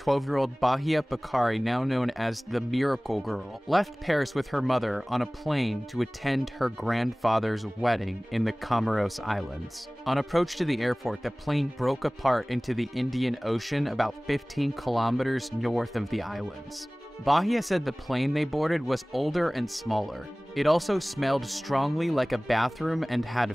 12 year old Bahia Bakari, now known as the Miracle Girl, left Paris with her mother on a plane to attend her grandfather's wedding in the Comoros Islands. On approach to the airport, the plane broke apart into the Indian Ocean about 15 kilometers north of the islands. Bahia said the plane they boarded was older and smaller. It also smelled strongly like a bathroom and had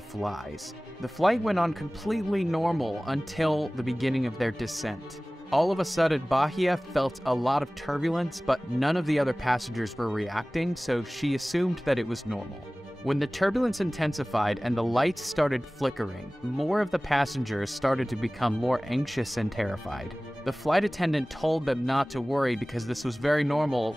flies. The flight went on completely normal until the beginning of their descent. All of a sudden, Bahia felt a lot of turbulence, but none of the other passengers were reacting, so she assumed that it was normal. When the turbulence intensified and the lights started flickering, more of the passengers started to become more anxious and terrified. The flight attendant told them not to worry because this was very normal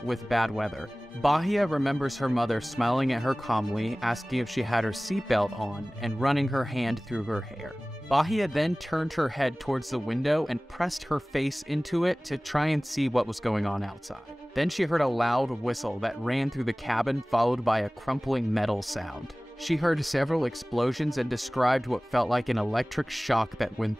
with bad weather. Bahia remembers her mother smiling at her calmly, asking if she had her seatbelt on, and running her hand through her hair. Bahia then turned her head towards the window and pressed her face into it to try and see what was going on outside. Then she heard a loud whistle that ran through the cabin, followed by a crumpling metal sound. She heard several explosions and described what felt like an electric shock that went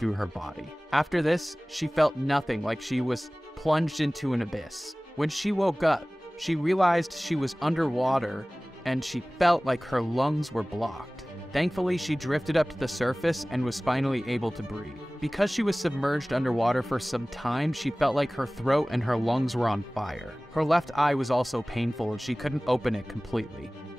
through her body. After this, she felt nothing like she was plunged into an abyss. When she woke up, she realized she was underwater and she felt like her lungs were blocked. Thankfully, she drifted up to the surface and was finally able to breathe. Because she was submerged underwater for some time, she felt like her throat and her lungs were on fire. Her left eye was also painful and she couldn't open it completely.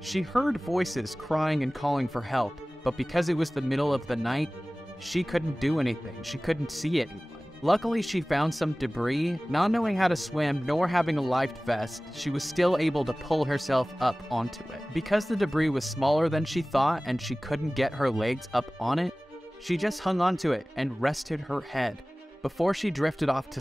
She heard voices crying and calling for help, but because it was the middle of the night, she couldn't do anything. She couldn't see anyone. Luckily, she found some debris. Not knowing how to swim nor having a life vest, she was still able to pull herself up onto it. Because the debris was smaller than she thought and she couldn't get her legs up on it, she just hung onto it and rested her head. Before she drifted off to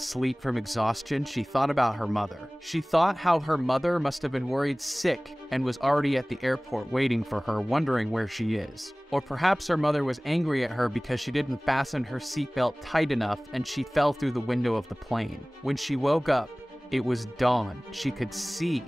sleep from exhaustion, she thought about her mother. She thought how her mother must have been worried sick and was already at the airport waiting for her, wondering where she is. Or perhaps her mother was angry at her because she didn't fasten her seatbelt tight enough and she fell through the window of the plane. When she woke up, it was dawn. She could see.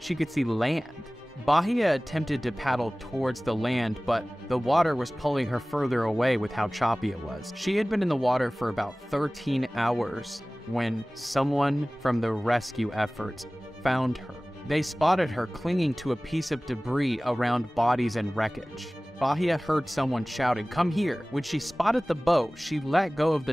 She could see land. Bahia attempted to paddle towards the land, but the water was pulling her further away with how choppy it was. She had been in the water for about 13 hours when someone from the rescue efforts found her. They spotted her clinging to a piece of debris around bodies and wreckage. Bahia heard someone shouting, Come here. When she spotted the boat, she let go of the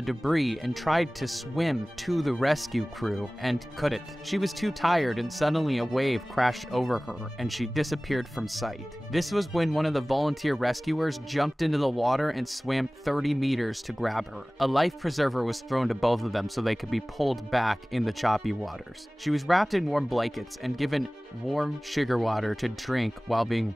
debris and tried to swim to the rescue crew and couldn't. She was too tired, and suddenly a wave crashed over her and she disappeared from sight. This was when one of the volunteer rescuers jumped into the water and swam 30 meters to grab her. A life preserver was thrown to both of them so they could be pulled back in the choppy waters. She was wrapped in warm blankets and given warm sugar water to drink while being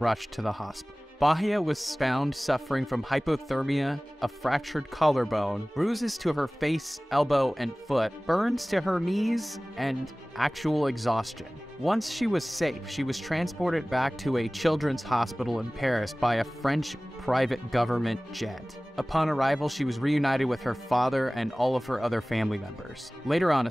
rushed to the hospital. Bahia was found suffering from hypothermia, a fractured collarbone, bruises to her face, elbow, and foot, burns to her knees, and actual exhaustion. Once she was safe, she was transported back to a children's hospital in Paris by a French private government jet. Upon arrival, she was reunited with her father and all of her other family members. Later on, a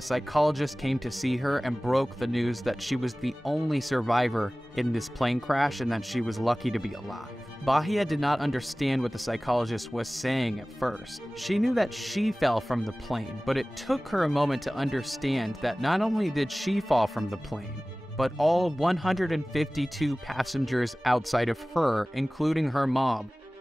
psychologist came to see her and broke the news that she was the only survivor in this plane crash and that she was lucky to be alive. Bahia did not understand what the psychologist was saying at first. She knew that she fell from the plane, but it took her a moment to understand that not only did she fall from the plane, but all 152 passengers outside of her, including her mom,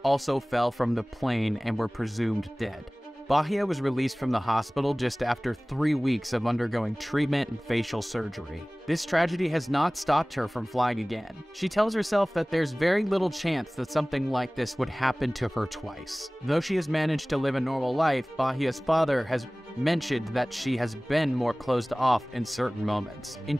also fell from the plane and were presumed dead. Bahia was released from the hospital just after three weeks of undergoing treatment and facial surgery. This tragedy has not stopped her from flying again. She tells herself that there's very little chance that something like this would happen to her twice. Though she has managed to live a normal life, Bahia's father has mentioned that she has been more closed off in certain moments. In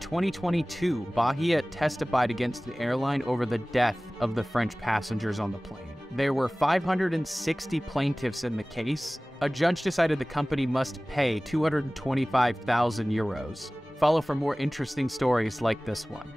2022, Bahia testified against the airline over the death of the French passengers on the plane. There were 560 plaintiffs in the case, a judge decided the company must pay 225,000 euros. Follow for more interesting stories like this one.